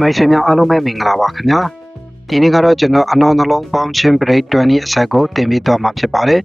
မိတ်ဆွေများအားလုံးပဲမင်္ဂလာပါခင်ဗျာဒီနေ့ကတော့ကျွန်တော်အနောက်နှလုံးပေါင်းခြင်း break 20အဆက်ကိုတင်ပေးသွားမှာဖြစ်ပါတယ်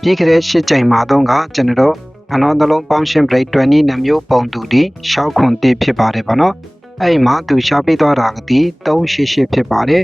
ပြီးခဲ့တဲ့၈ချိန်မှာတော့ကကျွန်တော်တို့အနောက်နှလုံးပေါင်းခြင်း break 20နှစ်မျိုးပုံတူဒီရှောက်ခွန်တိဖြစ်ပါတယ်ဗောနော်အဲ့ဒီမှာသူရှားပေးသွားတာကဒီ388ဖြစ်ပါတယ်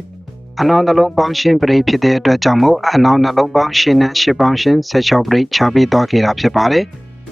အနောက်နှလုံးပေါင်းခြင်း break ဖြစ်တဲ့အတွက်ကြောင့်မို့အနောက်နှလုံးပေါင်းရှင်နဲ့ရှစ်ပေါင်းရှင်16 break ချပေးသွားခဲ့တာဖြစ်ပါတယ်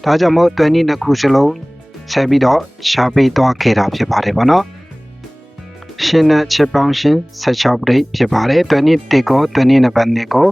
ဒါကြောင့်မို့20နှစ်ခုစလုံးဆက်ပြီးတော့ရှားပေးသွားခဲ့တာဖြစ်ပါတယ်ဗောနော် ရှင်းတဲ့ချစ်ပေါင်းရှင်16ပရိဖြစ်ပါတယ်။တွနီတေကိုတွနီနံပါတ်2ကို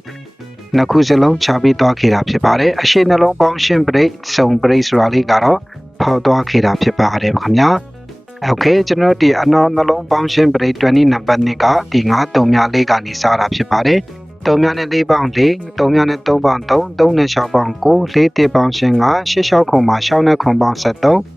နှစ်ခုစလုံးချပြီးသွားခဲ့တာဖြစ်ပါတယ်။အရှိနှလုံးပေါင်းရှင်ပရိစုံပရိဆိုတာလေးကတော့ဖောက်သွားခဲ့တာဖြစ်ပါတယ်ခင်ဗျာ။ Okay ကျွန်တော်ဒီအနောက်နှလုံးပေါင်းရှင်ပရိတွနီနံပါတ်2ကဒီ9တုံများလေးကနေစားတာဖြစ်ပါတယ်။တုံများနဲ့4ပေါင်း4တုံများနဲ့3ပေါင်း3 3နဲ့6ပေါင်း9 4တစ်ပေါင်းရှင်9 8 6ခုမှာ6နဲ့ခုပေါင်း73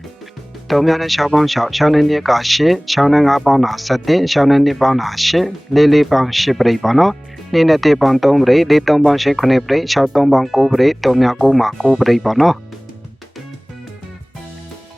တုံများနဲ့6ပေါင်း6 6နဲ့2က8 6နဲ့5ပေါင်းတာ7 6နဲ့2ပေါင်းတာ8 4 4ပေါင်း8ပြိပေါ့နော်2နဲ့1ပေါင်း3ပြိ4 3ပေါင်း8 9ပြိ6 3ပေါင်း9ပြိ3များ9မှာ9ပြိပေါ့နော်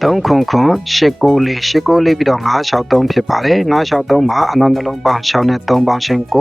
3ခွန်ခွန်8ကိုလေး8ကိုလေးပြီးတော့963ဖြစ်ပါတယ်963မှာအနန္တလုံးပေါင်း6နဲ့3ပေါင်းရှင်9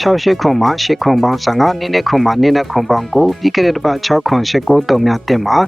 68ခွန်မှာ8ခွန်ပေါင်း15နည်းနဲ့ခွန်မှာနည်းနဲ့ခွန်ပေါင်း9ပြီးခဲ့တဲ့တစ်ပတ်6ခွန်8 9 3များတင်မှာ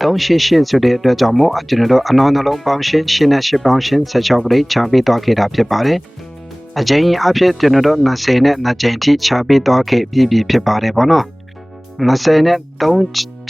388ဆိုတဲ့အတွက်ကြောင့်မို့ကျွန်တော်တို့အနောက်နှလုံးပေါင်းရှင်းရှင်းနဲ့ရှစ်ပေါင်းရှင်း16ပရိချပေးသွားခဲ့တာဖြစ်ပါတယ်။အကြိမ်အဖြစ်ကျွန်တော်တို့20နဲ့2ကြိမ်ထိချပေးသွားခဲ့ပြီးပြီဖြစ်ပါတယ်ဗောနော်။20နဲ့3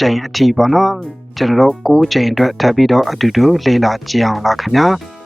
ကြိမ်အထိဗောနော်။ကျွန်တော်တို့9ကြိမ်အတွက်ထပ်ပြီးတော့အတူတူလေ့လာကြည့်အောင်လားခင်ဗျာ။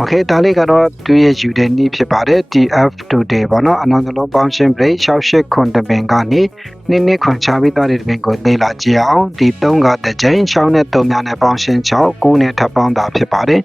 Okay ဒါလေးကတော့သူရဲ့ယူတဲ့နည်းဖြစ်ပါတယ် TF today ပေါ့နော်အနောက်နှလုံးပေါင်းရှင်း break 68ခွန်တပင်ကနေနေ့နေ့ခွန်ချပြီးသားတဲ့တပင်ကိုလေ့လာကြည့်အောင်ဒီ3ကတစ်ကြိမ်6နဲ့3များနဲ့ပေါင်းရှင်း6 9နဲ့ထပ်ပေါင်းတာဖြစ်ပါတယ်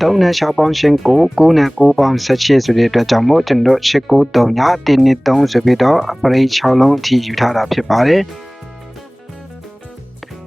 3နဲ့6ပေါင်းရှင်း9 9နဲ့9ပေါင်း18ဆိုတဲ့အတွက်ကြောင့်မို့ကျွန်တော်8 9 3ည1နဲ့3ဆိုပြီးတော့ break 6လုံးအထိယူထားတာဖြစ်ပါတယ်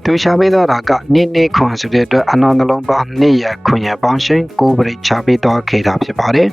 သူရှာပေးတော့တာကနိနေခွန်ဆိုတဲ့အတွက်အနောင်နှလုံးပေါင်းနှစ်ရခွန်ရပေါင်းရှင်ကိုပရိချပေးတော့ခဲ့တာဖြစ်ပါတယ်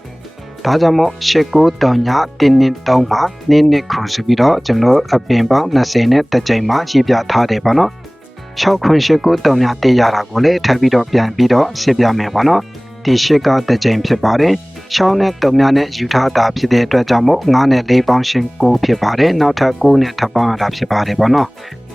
။ဒါကြောင့်မို့ရှစ်ကိုတောင်ညတင်းနှစ်သုံးမှာနိနေခွန်ဆိုပြီးတော့ကျွန်တော်အပင်ပေါင်း20နဲ့တစ်ကြိမ်မှာရှိပြထားတယ်ပေါ့နော်။6ခွန်ရှစ်ကိုတောင်ညတေးရတာကိုလည်းထပ်ပြီးတော့ပြန်ပြီးတော့စစ်ပြမယ်ပေါ့နော်။ဒီရှစ်ကတစ်ကြိမ်ဖြစ်ပါတယ်။6နဲ့3များနဲ့ယူထားတာဖြစ်တဲ့အတွက်ကြောင့်မို့9နဲ့4ပေါင်းရှင်9ဖြစ်ပါတယ်။နောက်ထပ်9နဲ့ထပ်ပေါင်းရတာဖြစ်ပါတယ်ပေါ့နော်။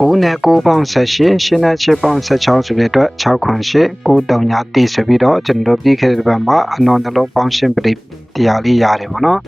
9နဲ့9ပေါင်း18 8နဲ့6ပေါင်း16ဆိုတဲ့အတွက်6ခွန်8 9တုံညာတည်ဆိုပြီးတော့ကျွန်တော်ပြီးခဲ့တဲ့ဘက်မှာအနော်နှလုံးပေါင်းရှင်းပရိတရားလေးရတယ်ပေါ့နော်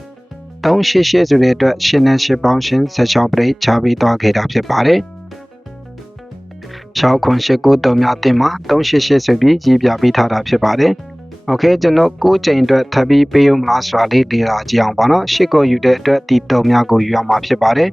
388ဆိုတဲ့အတွက်8နဲ့8ပေါင်းရှင်း16ပရိချပြီးသွားခဲ့တာဖြစ်ပါတယ်6ခွန်8 9တုံညာတင်မှာ388ဆိုပြီးကြီးပြပေးထားတာဖြစ်ပါတယ်โอเคကျွန်တော်9ချိန်အတွက်ထပ်ပြီးပေးဦးမလားဆိုတာလေးလေ့လာကြည့်အောင်ပါเนาะ8ကိုယူတဲ့အတွက်ဒီတုံများကိုယူရမှာဖြစ်ပါတယ်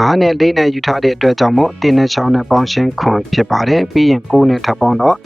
9နဲ့4နဲ့ယူထားတဲ့အတွက်ကြောင့်မို့1နဲ့6နဲ့ပေါင်းရှင်းခွန်ဖြစ်ပါတယ်ပြီးရင်9နဲ့ထပ်ပေါင်းတော့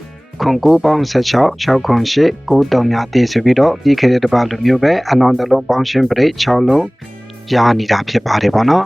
ခွန်9ပေါင်း16 6ခွန်8 9တုံများတည်ဆိုပြီးတော့ပြီးခဲ့တဲ့တစ်ပတ်လိုမျိုးပဲအနောင်တလုံးပေါင်းရှင်းပရိတ်6လုံးရနေတာဖြစ်ပါတယ်ဗောနော်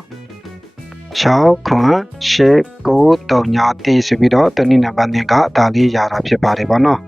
6ခွန်8 9တုံညာတည်ဆိုပြီးတော့တနည်းနံပါတ်ကဒါလေးရတာဖြစ်ပါတယ်ဗောနော်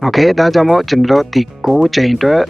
โอเคဒါကြောင့်မို့ကျွန်တော်တို့ဒီ6ချိန်အတွက်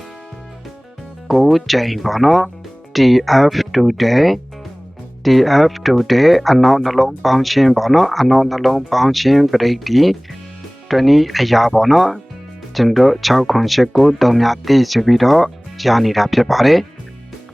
6ချိန်ပေါ့နော် TF today TF today အနောက်နှလုံးပေါင်းခြင်းပေါ့နော်အနောက်နှလုံးပေါင်းခြင်း break ဒီ20အရာပေါ့နော်ကျွန်တော်6ခွန်8 9 3များတည်ဆိုပြီးတော့ရနေတာဖြစ်ပါတယ်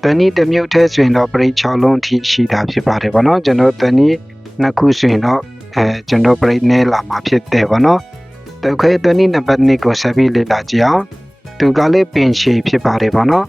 တနည်းတစ်မျိုးတည်းဆိုရင်တော့ break 6လုံးအထိရှိတာဖြစ်ပါတယ်ပေါ့နော်ကျွန်တော်တနည်းနှစ်ခုဆိုရင်တော့အဲကျွန်တော် break နဲ့လာမှာဖြစ်တယ်ပေါ့နော်တခဲတနည်းနံပါတ်2ကိုဆက်ပြီးလေ့လာကြည့်အောင်သူကလည်းပင်ရှည်ဖြစ်ပါတယ်ပေါ့နော်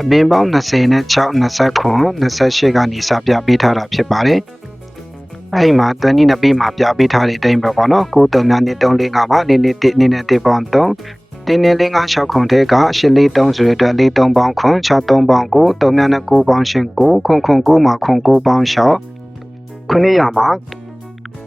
အပင်ပေါင်း20နဲ့6 29 28ကနေစပြပေးထားတာဖြစ်ပါတယ်။အဲဒီမှာ20နှစ်ပေးမှာပြပေးထားတဲ့အတိုင်းပဲပေါ့နော်။9 3နဲ့3 4 5မှာနေနေ1နေနေ1ပေါင်း3တင်းနေလေး5 6ခွန်တဲ့က843ဆိုတဲ့အတွက်43ပေါင်းခွန်63ပေါင်း9 3နဲ့9ပေါင်းရှင်9ခွန်ခွန်9မှာခွန်9ပေါင်း6ခုနှစ်ရမှာ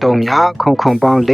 3မြခွန်ခွန်ပေါင်း4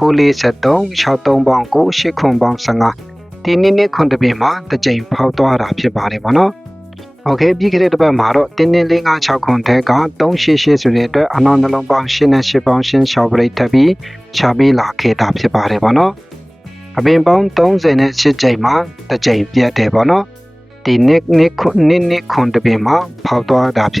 9 43 63ပေါင်း9 8ခွန်ပေါင်း15 ဒီနေ့နေ့ခွန်တပင်မှာတစ်ကြိမ်ဖောက်သွားတာဖြစ်ပါတယ်ဗောနော်။ Okay ပြီးခဲ့တဲ့တစ်ပတ်မှာတော့တင်းတင်းလေး56ခွန်ထဲက388ဆိုတဲ့အတွက်အနောက်နှလုံးပေါင်း8နဲ့8ပေါင်းရှင်း6ပရိတ်ထပ်ပြီးချပေးလာခဲ့တာဖြစ်ပါတယ်ဗောနော်။အပင်ပေါင်း30နဲ့8ကြိမ်မှာတစ်ကြိမ်ပြတ်တယ်ဗောနော်။ဒီနေ့နေ့ခွန်နေ့နေ့ခွန်တပင်မှာဖောက်သွားတာဖြ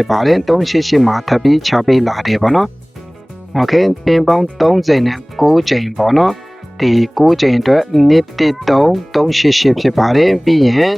စ်ပါတယ်388မှာထပ်ပြီးချပေးလာတယ်ဗောနော်။ Okay ပင်ပေါင်း30နဲ့6ကြိမ်ဗောနော်။ ဒီ9ချိန်အတွက်နှစ်13 388ဖြစ်ပါတယ်ပြီးရင်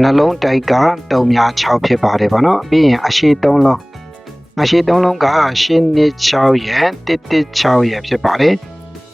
နှလုံးတိုက်က3များ6ဖြစ်ပါတယ်ဗောနော်ပြီးရင်အရှိ3လုံးအရှိ3လုံးကရှင်းနှစ်6ရဲ့116ရဲ့ဖြစ်ပါတယ်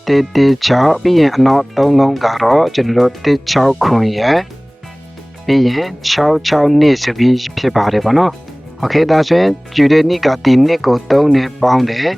116ပြီးရင်အနောက်3လုံးကတော့ကျွန်တော်တို့169ခွန်ရဲ့ပြီးရင်66နှစ်ဆိုပြီးဖြစ်ပါတယ်ဗောနော်โอเคဒါဆိုရင်ဂျူဒနီကဒီနှစ်ကို3နဲ့ပေါင်းတယ်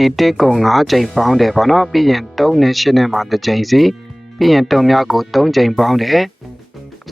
ဒီတစ်ကို5ချိန်ပေါင်းတယ်ဗောနော်ပြီးရင်3နဲ့8နဲ့မှာတစ်ချိန်စီပြီးရင်တုံများကို3ချိန်ပေါင်းတယ်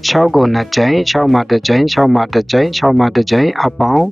6ကို2ချိန်6မှာတစ်ချိန်6မှာတစ်ချိန်6မှာတစ်ချိန်အပေါင်း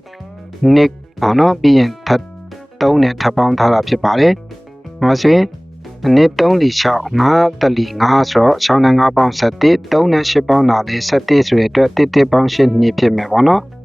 နှစ်ပေါ့နော်ပြီးရင်ထပ်3နဲ့ထပ်ပေါင်းထားတာဖြစ်ပါတယ်။ဒါဆိုရင်အနည်း3လီ6 5တလီ5ဆိုတော့6နဲ့5ပေါင်း7 3နဲ့8ပေါင်းတာလေ7ဆိုတဲ့အတွက်1 1ပေါင်း8နှစ်ဖြစ်မယ်ပေါ့နော်။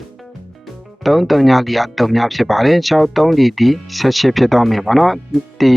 3 3ညလီက3ညဖြစ်ပါတယ်6 3လီဒီ18ဖြစ်သွားမယ်ပေါ့နော်ဒီ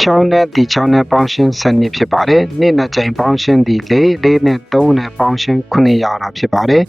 6နဲ့ဒီ6နဲ့ပေါင်းရှင်း7နှစ်ဖြစ်ပါတယ်နှစ်နဲ့ချိန်ပေါင်းရှင်းဒီ4 4နဲ့3နဲ့ပေါင်းရှင်း900ရာဖြစ်ပါတယ်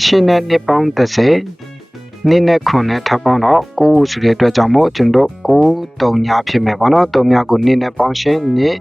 8နဲ့နှစ်ပေါင်း30နှစ်နဲ့9နဲ့ထပ်ပေါင်းတော့9ဆိုတဲ့အတွက်ကြောင့်မို့ကျွန်တော်9 3ညဖြစ်မယ်ပေါ့နော်3ညကိုနှစ်နဲ့ပေါင်းရှင်းနှစ်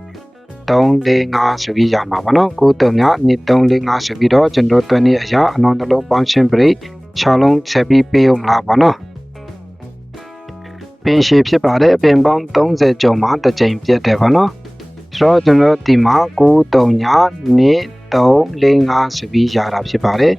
3 4 5ဆိုပြီးရမှာပေါ့နော်9 3ညနှစ်3 4 5ဆိုပြီးတော့ကျွန်တော်တွဲနေအရာအနောက်နှလုံးပေါင်းရှင်းပရိတ် 6လုံးဆက်ပြီးပေးဦးမလားပေါ့နော်ပင်ရှည်ဖြစ်ပါတယ်ပင်ပေါင်း30ကျော်မှတစ်ကြိမ်ပြတ်တယ်ပေါ့နော်ဆိုတော့ကျွန်တော်ဒီမှာ9 3ညနှစ်3 4 5ဆိုပြီးရတာဖြစ်ပါတယ်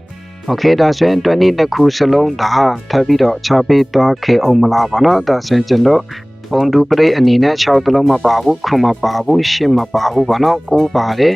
โอเคဒါဆိုရင်20နှစ်ခုစလုံးဒါထပ်ပြီးတော့ချပေးသွားခဲ့အောင်မလားပေါ့နော်ဒါဆိုရင်ကျွန်တော်ပုံတူပရိအနေနဲ့6တလုံးမပါဘူးခွန်မပါဘူး8မပါဘူးပေါ့နော်9ပါတယ်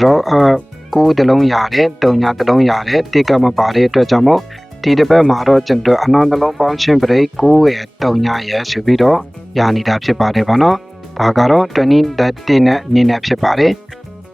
ရောအ 9တလုံးရတယ်3ညတလုံးရတယ်တိကမပါတဲ့အတွက်ကြောင့်မို့ဒီတစ်ပတ်မှာတော့ကျွန်တော်အနောက်နှလုံးပေါင်းချင်းပရိ9ရဲ့3ညရဲ့ဆိုပြီးတော့ရနေတာဖြစ်ပါတယ်ဗောနော်ဒါကတော့20တဲ့နဲ့အနေနဲ့ဖြစ်ပါတယ်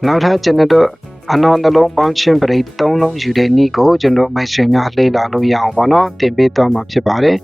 နောက်ထပ်ကျွန်တော်အနောက်နှလုံးပေါင်းချင်းပရိ3လုံးယူတဲ့နေ့ကိုကျွန်တော်မိုက်ဆွေများလှည့်လာလို့ရအောင်ဗောနော်တင်ပေးသွားမှာဖြစ်ပါတယ်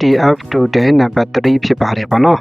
TF2 တဲ့နံပါတ်3ဖြစ်ပါတယ်ဗောနော်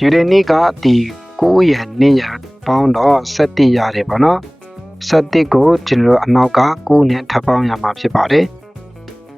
ယူတဲ့နေ့ကဒီ 9ရဲ့နေ့ရပေါင်းတော့7ရတယ်ဗောနော်7ကိုကျွန်တော်အနောက်က9နဲ့ထပ်ပေါင်းရမှာဖြစ်ပါတယ်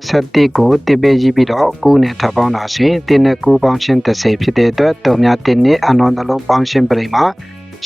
7ကိုတစ်ပေးကြည့်ပြီးတော့9နဲ့ထပ်ပေါင်းတာဆိုရင်1နဲ့9ပေါင်းရှင်း30ဖြစ်တဲ့အတွက်တုံများ1နဲ့အနောနှလုံးပေါင်းရှင်းပရိမှာ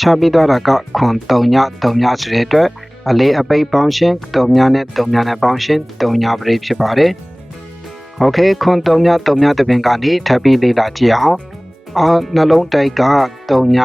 ချပြီးတော့တာကခွန်3ည3ညဆိုတဲ့အတွက်အလေးအပိတ်ပေါင်းရှင်း3ညနဲ့3ညနဲ့ပေါင်းရှင်း3ညပရိဖြစ်ပါတယ်โอเคခွန်3ည3ညတပင်ကနေထပ်ပြီးလေ့လာကြည့်အောင်အော်နှလုံးတိုက်က3ည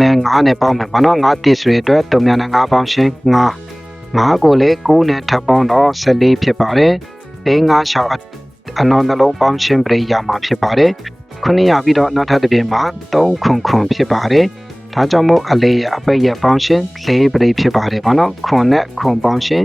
နဲ့9နဲ့ပေါင်းမယ်ပေါ့နော်9တိဆွေအတွက်3များနဲ့9ပေါင်းရှင်9 9ကိုလည်း9နဲ့ထပ်ပေါင်းတော့14ဖြစ်ပါတယ်။ဒိန်း9 6အနောက်နှလုံးပေါင်းရှင်ပြရမှာဖြစ်ပါတယ်။ခုနှစ်ရပြီးတော့နောက်ထပ်တစ်ပြင်မှာ3ခွန်ခွန်ဖြစ်ပါတယ်။ဒါကြောင့်မို့အလေးရအပိတ်ရပေါင်းရှင်4ပြဖြစ်ပါတယ်ဗောနော်ခွန်နဲ့ခွန်ပေါင်းရှင်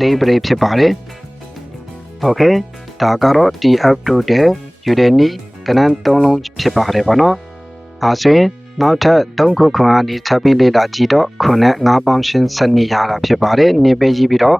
4ပြဖြစ်ပါတယ်။ Okay ဒါကတော့ TF2 တဲ့ Udemy ကဏ္ဍ3လုံးဖြစ်ပါတယ်ဗောနော်။ဒါဆိုရင် နောက်ထပ်3ခုခွန်ကနေထပ်ပြီးလေ့လာကြည့်တော့ခွန်နဲ့9ပေါင်းရှင်းစနစ်ရတာဖြစ်ပါတယ်။နေပေးကြည့်ပြီးတော့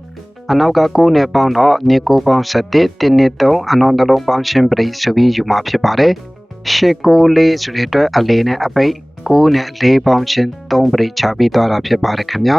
အနောက်က9နဲ့ပေါင်းတော့နေ9ပေါင်း7 1နဲ့3အနောက်နှလုံးပေါင်းရှင်းပရိဆိုပြီးယူမှာဖြစ်ပါတယ်။ရှစ်9လေးဆိုတဲ့အတွက်အလေးနဲ့အပိတ်9နဲ့4ပေါင်းရှင်း3ပရိချပြီးသွားတာဖြစ်ပါတယ်ခင်ဗျာ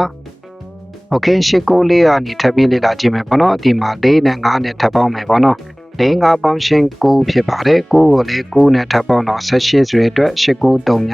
။ Okay ရှစ်9လေးကနေထပ်ပြီးလေ့လာကြည့်မယ်ပေါ့နော်။ဒီမှာ4နဲ့5နဲ့ထပ်ပေါင်းမယ်ပေါ့နော်။၄၅ပေါင်းရှင်း9ဖြစ်ပါတယ်9ကိုလည်း9နဲ့ထပ်ပေါင်းတော့18ဆိုတဲ့အတွက်89 3ည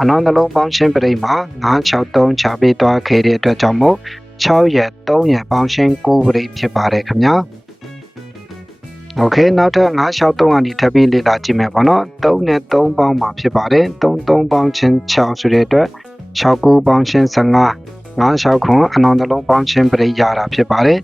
အနောက်နှလုံးပေါင်းရှင်းပရိမှာ963ချပေးသွားခဲ့တဲ့အတွက်ကြောင့်မို့6ရက်3ရက်ပေါင်းရှင်း9ပရိဖြစ်ပါတယ်ခင်ဗျာโอเคနောက်ထပ်963ကနေထပ်ပြီးလေ့လာကြည့်မယ်ပေါ့နော်3နဲ့3ပေါင်းမှာဖြစ်ပါတယ်3 3ပေါင်းချင်း6ဆိုတဲ့အတွက်69ပေါင်းချင်း15 96ခွန်အနောက်နှလုံးပေါင်းချင်းပရိရတာဖြစ်ပါတယ်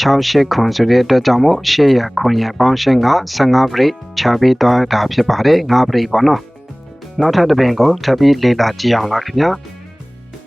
68ခွန်ဆိုတဲ့အတွက်ကြောင့်မို့8ရခွန်ရပေါင်းရှင်းက15ပရိချပေးသွားတာဖြစ်ပါတယ်9ပရိပေါ့နော် နောက်ထပ်တစ်ပင်ကိုထပ်ပြီးလေ့လာကြည့်အောင်လားခင်ဗျာ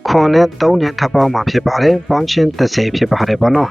ခွန်နဲ့3နဲ့ထပ်ပေါင်းမှာဖြစ်ပါတယ်ပေါင်းရှင်း30ဖြစ်ပါတယ်ပေါ့နော်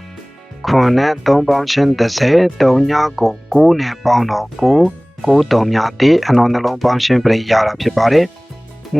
ခွန်နဲ့3ပေါင်းရှင်း30 3ညကို9နဲ့ပေါင်းတော့9 9 3ညတည်းအနော်နှလုံးပေါင်းရှင်းပရိရတာဖြစ်ပါတယ်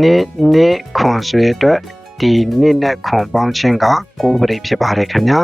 နေ့နေ့ခွန်ဆိုတဲ့အတွက်ဒီနေ့နဲ့ခွန်ပေါင်းရှင်းက9ပရိဖြစ်ပါတယ်ခင်ဗျာ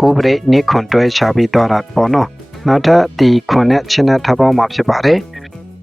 ကိုပရိနိခွန်တွဲချပြီးသွားတာပေါ့နော်နောက်ထပ်ဒီခွန်နဲ့ချင်းနဲ့ထပ်ပေါင်းမှာဖြစ်ပါတယ်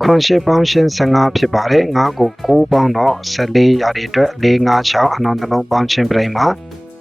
ခွန်ရှိပေါင်းရှင်း15ဖြစ်ပါတယ်9ကို9ပေါင်းတော့14ရာတွေအတွက်4 5 6အနောက်နှလုံးပေါင်းရှင်းပြိမှာ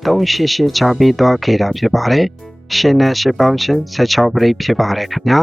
388ချပြီးသွားခဲ့တာဖြစ်ပါတယ်ရှင်းနဲ့ရှင်းပေါင်းရှင်း16ပြိဖြစ်ပါတယ်ခင်ဗျာ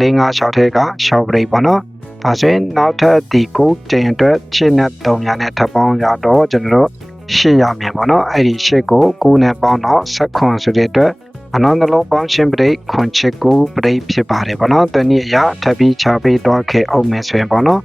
4 5 6ထဲက6ပြိပေါ့နော်ဒါဆိုရင်နောက်ထပ်ဒီ9ကျိန်အတွက်ရှင်းနဲ့3ညာနဲ့ထပ်ပေါင်းရတော့ကျွန်တော်တို့ရှင်းရမယ်ပေါ့နော်အဲ့ဒီရှင်းကို9နဲ့ပေါင်းတော့16ဆိုတဲ့အတွက် အနောက်နှလုံးပေါင်းရှင်းပရိတ်ခွန်ချစ်9ပရိတ်ဖြစ်ပါတယ်ပေါ့နော်တနည်းအရာထပ်ပြီးချပေးသွားခဲ့အောင်မယ်ဆိုရင်ပေါ့နော်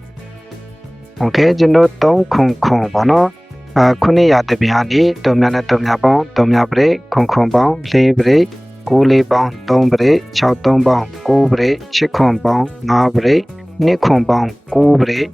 โอเคကျွန်တော်3ခွန်ခွန်ပေါ့နော်အာခုနှစ်ရာတပြန်ကနေတုံများနဲ့တုံများပေါင်းတုံများပရိတ်ခွန်ခွန်ပေါင်း4ပရိတ်9လေးပေါင်း3ပရိတ်6 3ပေါင်း9ပရိတ်8ခွန်ပေါင်း5ပရိတ်နှစ်ခွန်ပေါင်း9ပရိတ်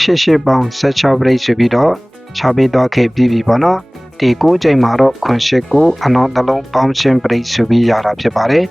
ရှစ်ရှစ်ပေါင်း16ပရိတ်ဆိုပြီးတော့ချပေးသွားခဲ့ပြီးပြီပေါ့နော် ဒီ9ချိန်မှာတော့ခွန်ရှစ်ကိုအနောက်နှလုံးပေါင်းခြင်းပရိတ်ဆိုပြီးရတာဖြစ်ပါတယ်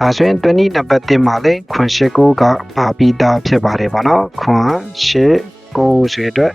ဒါဆိုရင်20နံပါတ်1မှာလည်းခွန်ရှစ်ကိုကပါပြီးသားဖြစ်ပါတယ်ပေါ့နော်ခွန်ရှစ်ကိုဆိုတဲ့အတွက်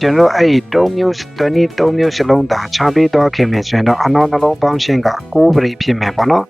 ကျွန်တော်အဲ့ဒီ3မျိုး23မျိုးစလုံးသာချပေးသွားခင်မယ်ဆိုရင်တော့အနောက်နှလုံးပေါင်းခြင်းက9ပရိတ်ဖြစ်မယ်ပေါ့နော်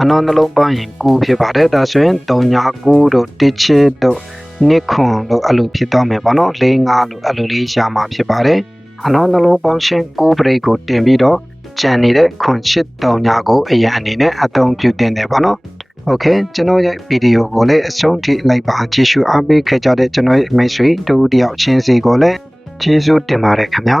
အနောက်နှလုံးပေါင်းရင်9ဖြစ်ပါတယ်ဒါဆိုရင်3ညာ9တို့1ချစ်တို့နှစ်ခွန်တို့အဲ့လိုဖြစ်သွားမယ်ပေါ့နော်4 5လို့အဲ့လိုလေးရှာမှာဖြစ်ပါတယ် အနောက်နှလုံးပေါင်းရှင်9ပရိတ်ကိုတင်ပြီးတော့ကြံနေတဲ့ခွန်ချစ်3ညာကိုအရင်အနေနဲ့အသုံးပြုတင်တယ်ပေါ့နော်โอเคကျွန်တော်ရဲ့ဗီဒီယိုကိုလည်းအဆုံးထိလိုက်ပါကြည့်ရှုအားပေးခဲ့ကြတဲ့ကျွန်တော်ရဲ့မိတ်ဆွေတို့တယောက်ချင်းစီကိုလည်းကျေးဇူးတင်ပါတယ်ခင်ဗျာ